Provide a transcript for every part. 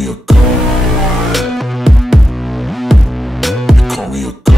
me a god. You call me a god.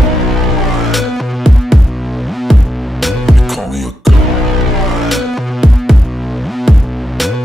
You call me a god.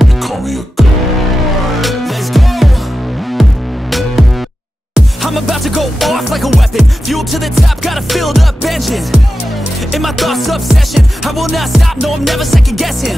You call me a god. Let's go. I'm about to go off like a weapon. Fuel to the top, got a filled up engine. In my thoughts, obsession. I will not stop, no, I'm never second guessing.